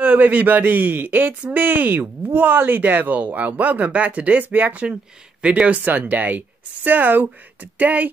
Hello everybody, it's me, Wally Devil, and welcome back to this reaction video Sunday. So, today,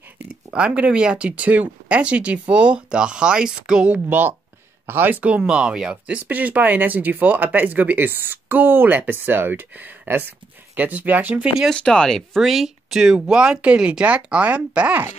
I'm going to react to SMG4, the High School Mo the High School Mario. This is produced by an SMG4, I bet it's going to be a school episode. Let's get this reaction video started. Three, two, one, clickety jack, I am back.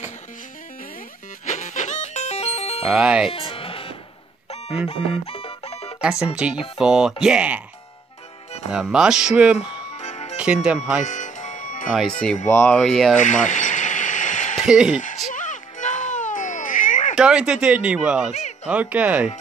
Alright. Mm-hmm. SMG4, yeah! The Mushroom Kingdom High. Oh, I see Wario, Much Peach. Going to Disney World. Okay.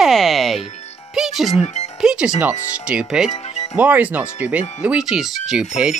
Hey, Peach is Peach is not stupid. Wario's not stupid. Luigi's stupid.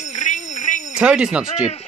Toad is not stupid.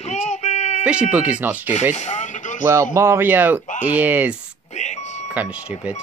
Fishy Book is not stupid. Well, Mario is kind of stupid.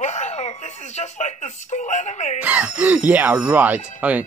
Wow, this is just like the school anime. yeah, right. Okay.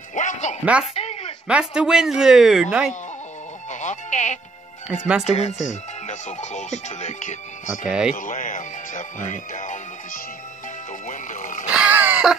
Mas Master Winzu! Nice. Okay. It's Master Winzu. Nestle close to their kittens. Okay. The lambs have laid Right. down with the sheep. The windows.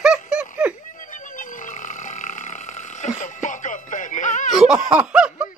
Shut the fuck up, fat man.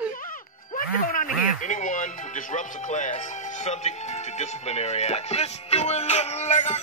What's going on here? Anyone who disrupts a class, subject to disciplinary action. Let's do it little like I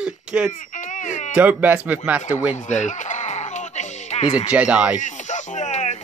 can. Kids, don't mess with Master Winzu. He's a Jedi. Stop that.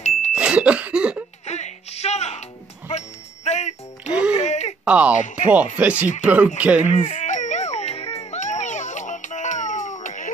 hey, shut up. But they. Okay. Oh, poor Fishy Boopkins.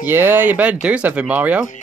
Yeah, you better do something, Mario.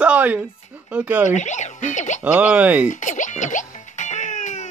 Science. Okay. Alright.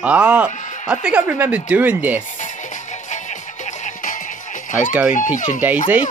Ah, I think I remember doing this. How's going, Peach and Daisy?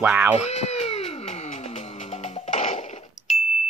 Wow.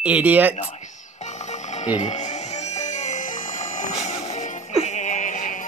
Idiot. Idiot.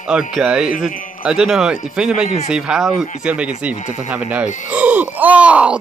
okay, is it? I don't know. If to make him see how he's gonna make him see he doesn't have a nose. oh!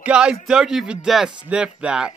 Guys, don't even dare sniff that.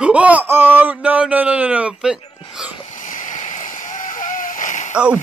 Uh oh! No, no, no, no, no. Oh!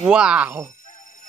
Wow!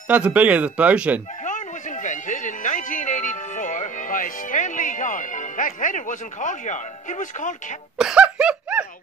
That's a big explosion. Yarn was invented in 1984 by Stanley Yarn. Back then, it wasn't called yarn. It was called cat. oh,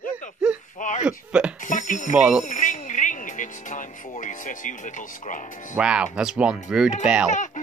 what the fart? But, model. Ring, ring! It's time for recess, you little scrubs. Wow, that's one rude bell.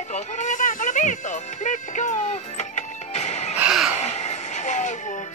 Eto, sono arrivato, l'ho visto. Let's go.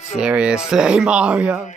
Seriously, Mario.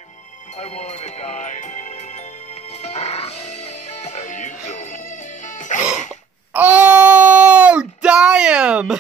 Damn!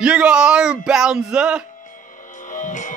you got own Bowser.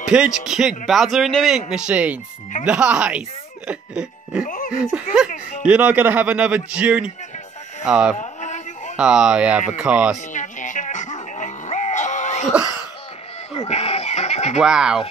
Pitch kick Bowser in the ink machines. Nice. You're not gonna have another June. Oh, oh yeah, of course. Wow.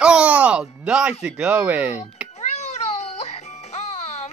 Oh, nice going. Brutal. Oh,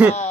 man.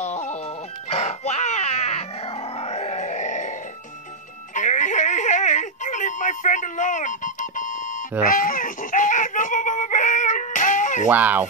Wow.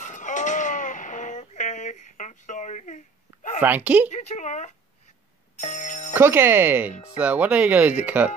Frankie? Cooking! So, what are you going to cook?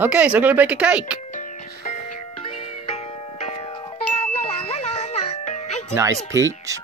Okay, so I'm going to bake a cake. Nice peach.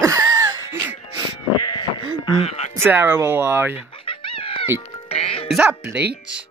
Sarah, how are you? Is that bleach?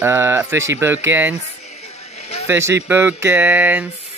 Uh, fishy Boopkins. Fishy bookends.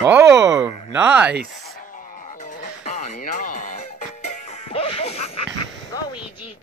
Oh, nice. Oh, no. Luigi.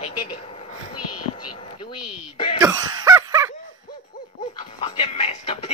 I did it. Luigi, Luigi.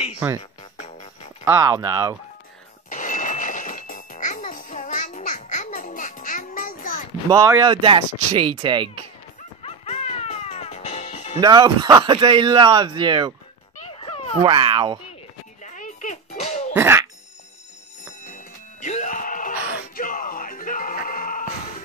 Fucking. Wait. Oh no. I'm a piranha. I'm in Amazon. Mario, that's cheating. Nobody loves you. Wow. You?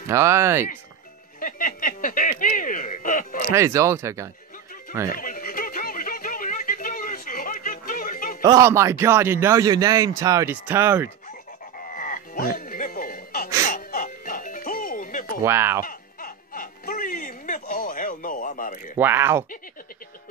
Alright. Hey, it's the auto guy. Wait. Don't tell me, don't tell me, I can do this! I can do this! Don't Oh my god, you know your name, Toad. It's Toad. One nipple. Ah, ah, ah. Two nipple. Wow. Three nipple. Oh, hell no, I'm out of here. Wow.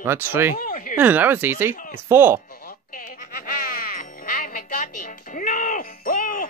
What's three? Hmm, that was easy. It's four. Okay. I'm a got. No! Oh!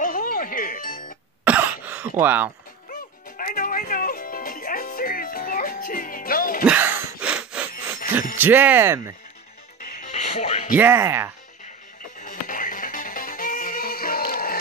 Oh, here! Wow. I know, I know! The answer is 14! No! Jim! Yeah!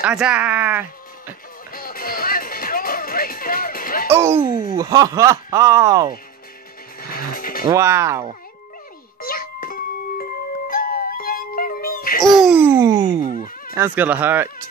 Atta! Ooh! Ho ho ho! Wow! Ooh! That's gonna hurt.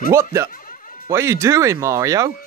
What the? What are you doing, Mario?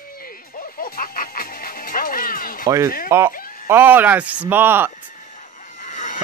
Oh, you, oh, oh, that's smart.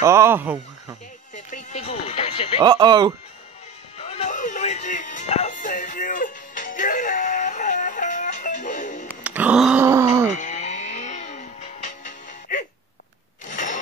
Oh, uh, pretty uh oh. No, Luigi! I'll save you!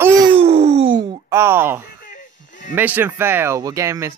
Ooh! Oh. Mission fail. We're getting miss.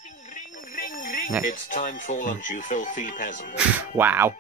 It's time for lunch, you filthy peasant. Wow.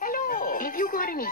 Hello. Have you got any?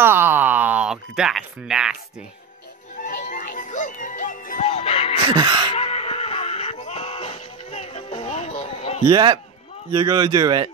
Oh, that's nasty. Yep, you're gonna do it.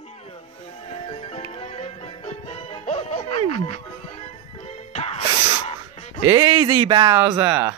Easy, Bowser.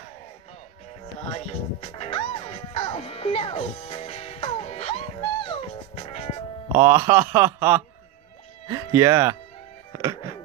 Oh, oh, no. Oh, no. Oh, yeah.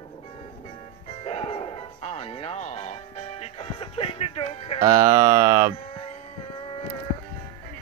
Uh,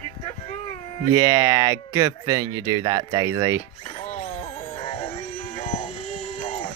Eat the food! yeah. Good thing you do that, Daisy.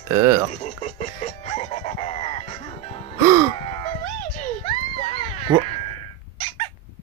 Ugh.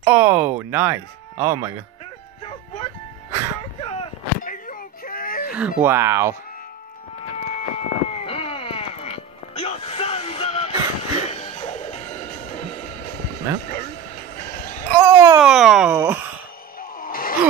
Oh, nice. Oh my god. What? Doka! Are you okay? Wow. A... Well. Oh!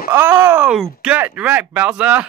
Oh! Get wrecked, Bowser!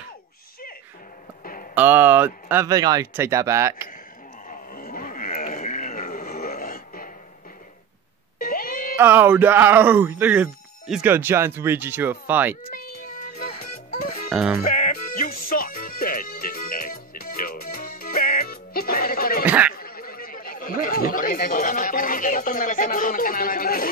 Uh, I think I take that back. Oh no! Look at he's gonna challenge Luigi to a fight. Um. You suck!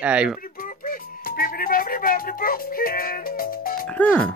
Hey. Huh.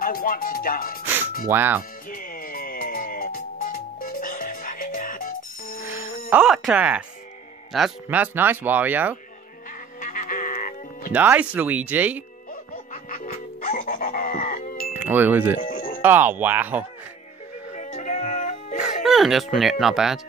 I want to die. Wow. Yeah. Art class. That's that's nice, Wario. Nice, Luigi. Wait, what is it? Oh wow. Hmm, that's not bad.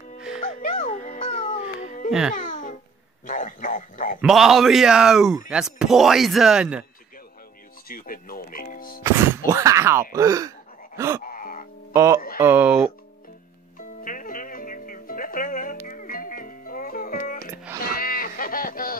No. Yeah. Mario! That's poison! To go home, you stupid normies. Wow! uh oh.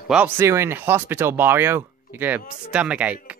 Well, see you in hospital, Mario. You get a stomach ache.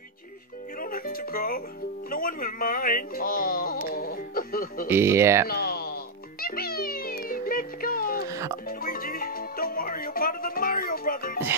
You don't have to go. No one will mind. Oh. Yeah. no.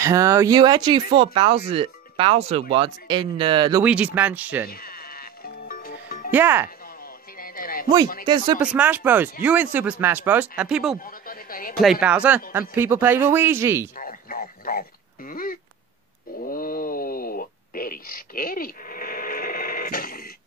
Oh, you actually fought Bowser, Bowser once in uh, Luigi's Mansion. Yeah. Wait, there's Super Smash Bros. You in Super Smash Bros. And people play Bowser and people play Luigi. Oh, very scary.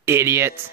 Idiot.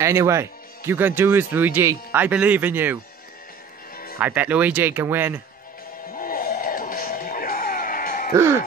Anyway, you can do this, Luigi. I believe in you. I bet Luigi can win. Come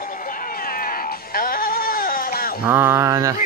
on.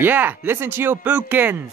Yeah, listen to your Boopkins.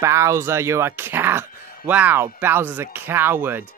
Bowser, you're a cow. Wow, Bowser's a coward.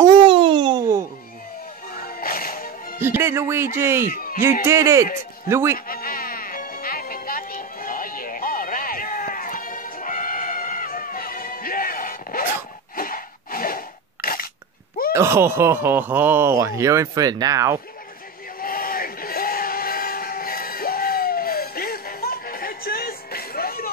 Ooh! Luigi! You did it! Luigi. Oh ho ho ho! You're in for it now.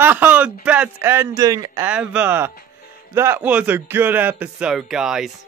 oh, best ending ever! That was a good episode, guys.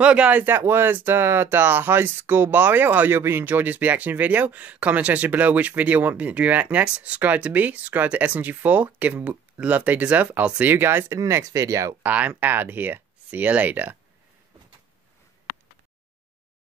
Well, guys, that was the the high school Mario. I hope you enjoyed this reaction video. Comment section below which video want me to react next. Subscribe to me. Subscribe to SMG4. Give them love they deserve. I'll see you guys in the next video. I'm out here. See you later.